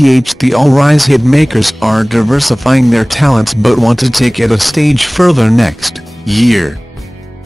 The all-rise hitmakers are diversifying their talents but want to take it a stage further next year.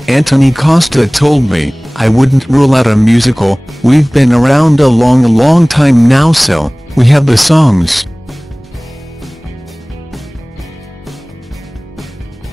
Antony Costa told me, I wouldn't rule out a musical, we've been around a long long time now so, we have the songs.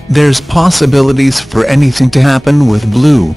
There's possibilities for anything to happen with Blue.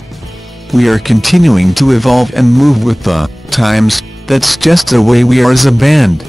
We are continuing to evolve and move with the times, that's just the way we are as a band.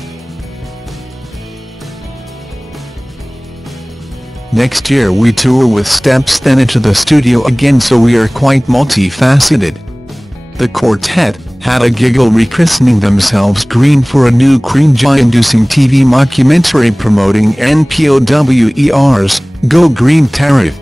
Next year we tour with Steps then into the studio again so we are quite multifaceted. The quartet had a giggle rechristening themselves Green for a new cringe-inducing TV mockumentary promoting NPOWER's Go Green tariff.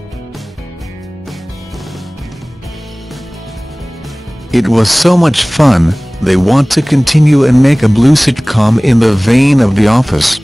It was so much fun, they want to continue and make a blue sitcom in the vein of The Office.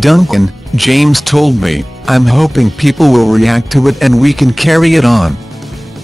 Duncan, James told me, I'm hoping people will react to it and we can carry it on.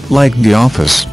Like The Office.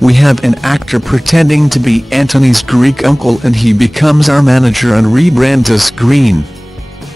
We have an actor pretending to be Antony's Greek uncle and he becomes our manager and rebrands us Green.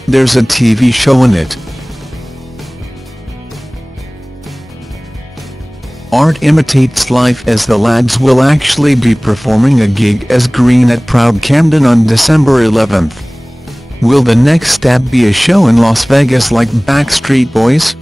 There's a TV show in it. Art imitates life as the lads will actually be performing a gig as Green at Proud Camden on December 11. Will the next step be a show in Las Vegas like Backstreet Boys?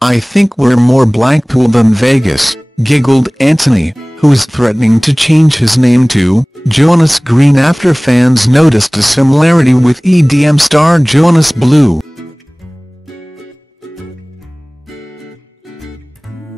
I think we're more Blackpool than Vegas, giggled Antony, who's threatening to change his name to Jonas Green after fans noticed a similarity with EDM star Jonas Blue.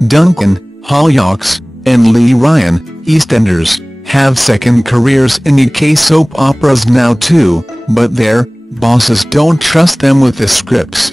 Duncan, Hollyoaks, and Lee Ryan, EastEnders, have second careers in UK soap operas now too, but their bosses don't trust them with the scripts.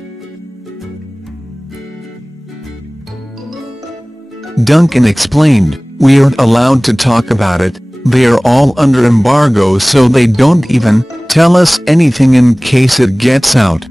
Duncan explained, we aren't allowed to talk about it, they're all under embargo so they don't even tell us anything in case it gets out.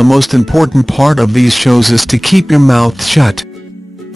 The most important part of these shows is to keep your mouth shut.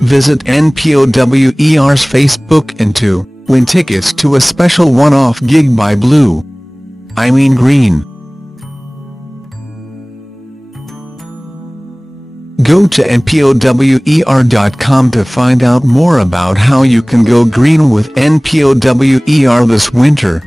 Visit NPOWER's Facebook and to win tickets to a special one-off gig by Blue. I mean Green. Go to npower.com to find out more about how you can go green with NPOWER this winter.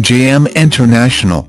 JM International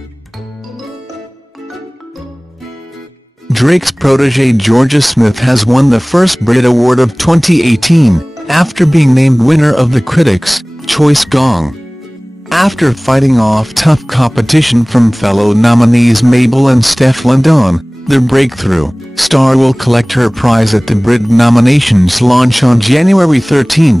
Drake's protege Jorja Smith has won the first Brit Award of 2018, after being named winner of the Critics' Choice Gong. After fighting off tough competition from fellow nominees Mabel and Stefflon Don, the breakthrough star will collect her prize at the Brit nominations launch on January 13.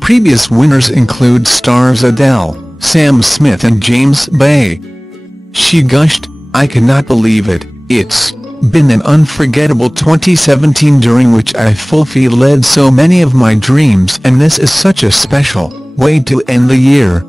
Previous winners include stars Adele, Sam Smith and James Bay. She gushed, I cannot believe it, it's been an unforgettable 2017 during which I fulfilled led so many of my dreams and this is such a special way to end the year.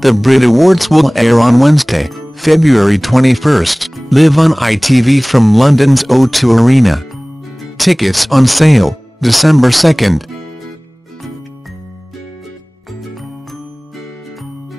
The Brit Awards will air on Wednesday, February 21st, live on ITV from London's O2 Arena. Tickets on sale, December 2.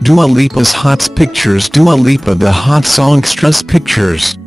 Dua Lipa's Hot Pictures Dua Lipa The hot songstress pictures.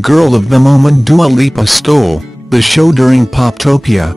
Girl of the Moment Dua Lipa stole the show during Poptopia.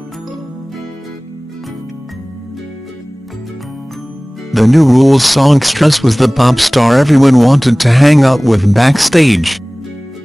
The New Rules songstress was the pop star everyone wanted to hang out with backstage.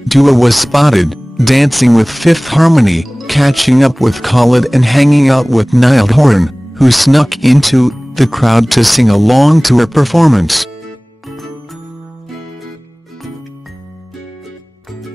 Dua was spotted, dancing with Fifth Harmony, catching up with Khalid and hanging out with Niall Horan, who snuck into the crowd to sing along to her performance.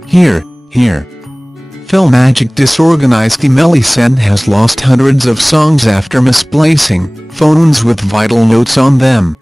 Here, here. Phil Magic disorganized Emeli Sandé has lost hundreds of songs after misplacing phones with vital notes on them.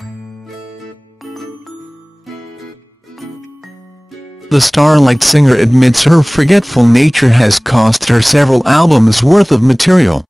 The Starlight singer admits her forgetful nature has cost her several albums worth of material.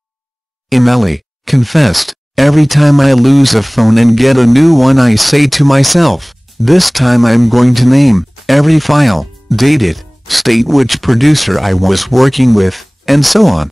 Emeli confessed, every time I lose a phone and get a new one I say to myself, this time I'm going to name, every file, date it, state which producer I was working with, and so on.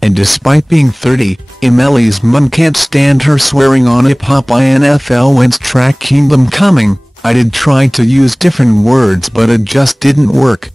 And despite being 30, Emeli's mum can't stand her swearing on hip hop INFL when's track Kingdom Coming, I did try to use different words but it just didn't work.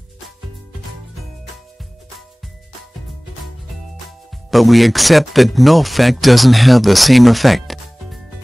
But we accept that no effect doesn't have the same effect.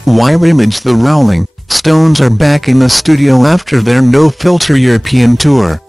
Why image the Rolling Stones are back in the studio after their no-filter European tour.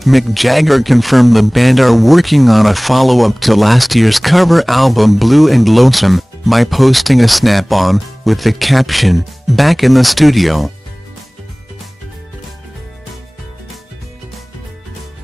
Mick Jagger confirmed the band are working on a follow-up to last year's cover album Blue and Lonesome, by posting a snap-on, with the caption, Back in the Studio.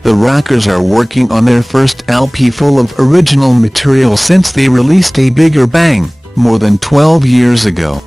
The Rockers are working on their first LP full of original material since they released A Bigger Bang, more than 12 years ago.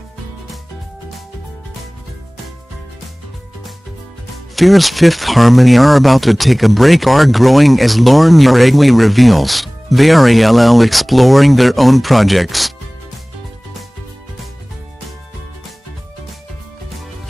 Fear's Fifth Harmony are about to take a break are growing as Lauren Jauregui reveals, they are ALL exploring their own projects.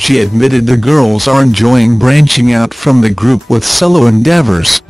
She admitted the girls are enjoying branching out from the group with solo endeavors.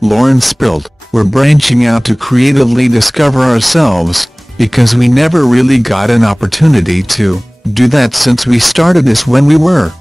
Lauren spilled, we're branching out to creatively discover ourselves, because we never really got an opportunity to do that since we started this when we were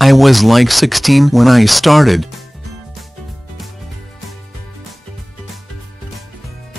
I was like 16 when I started.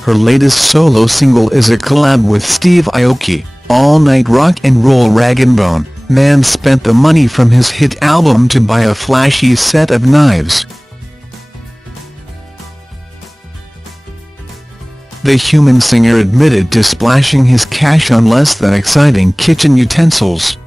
Her latest solo single is a collab with Steve Aoki, All Night Rock and Roll Rag and Bone. Man spent the money from his hit album to buy a flashy set of knives. The human singer admitted to splashing his cash on less than exciting kitchen utensils.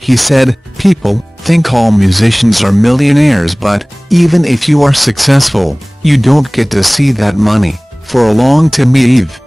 He said, people, think all musicians are millionaires but, even if you are successful, you don't get to see that money, for a long time Eve.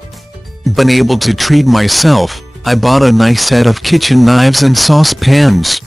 Been able to treat myself, I bought a nice set of kitchen knives and saucepans.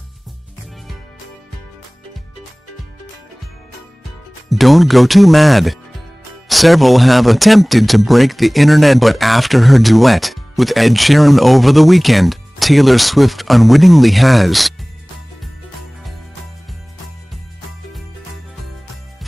Don't go too mad. Several have attempted to break the internet but after her duet, with Ed Sheeran over the weekend, Taylor Swift unwittingly has.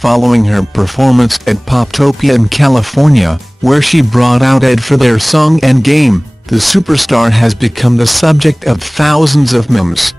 following her performance at Poptopia in California, where she brought out Ed for their song Endgame, the superstar has become the subject of thousands of memes.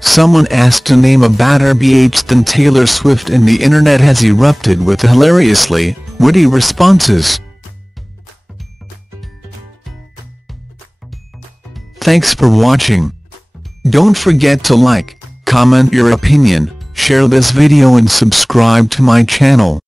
Someone asked to name a badder BH than Taylor Swift and the internet has erupted with hilariously, witty responses. Thanks for watching. Don't forget to like, comment your opinion, share this video and subscribe to my channel.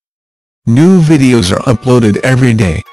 New videos are uploaded every day.